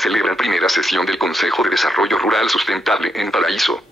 celebran primera sesión del Consejo de Desarrollo Rural Sustentable en Paraíso.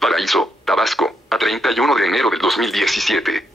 Paraíso, Tabasco, a 31 de enero del 2017.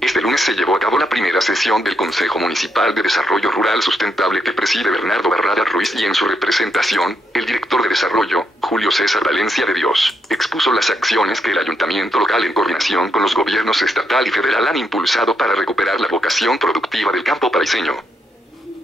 Este lunes se llevó a cabo la primera sesión del Consejo Municipal de Desarrollo Rural Sustentable que preside Bernardo Barrada Ruiz y en su representación, el director de Desarrollo, Julio César Valencia de Dios, expuso las acciones que el ayuntamiento local en coordinación con los gobiernos estatal y federal han impulsado para recuperar la vocación productiva del campo paraiseño.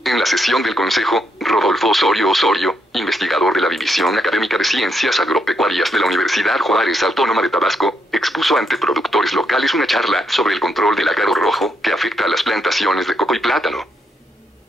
En la sesión del Consejo, Rodolfo Osorio Osorio, investigador de la División Académica de Ciencias Agropecuarias de la Universidad Juárez Autónoma de Tabasco, expuso ante productores locales una charla sobre el control del ácaro rojo que afecta a las plantaciones de coco y plátano.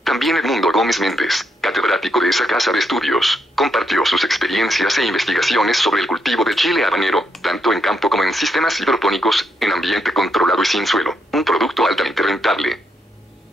También Edmundo Gómez Méndez, catedrático de esa casa de estudios, compartió sus experiencias e investigaciones sobre el cultivo de chile habanero, tanto en campo como en sistemas hidropónicos, en ambiente controlado y sin suelo, un producto altamente rentable,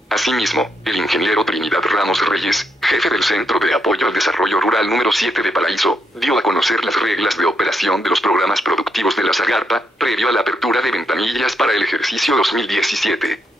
Asimismo, el ingeniero Trinidad Ramos Reyes, jefe del Centro de Apoyo al Desarrollo Rural número 7 de Paraíso, dio a conocer las reglas de operación de los programas productivos de la Zagarpa, previo a la apertura de ventanillas para el ejercicio 2017.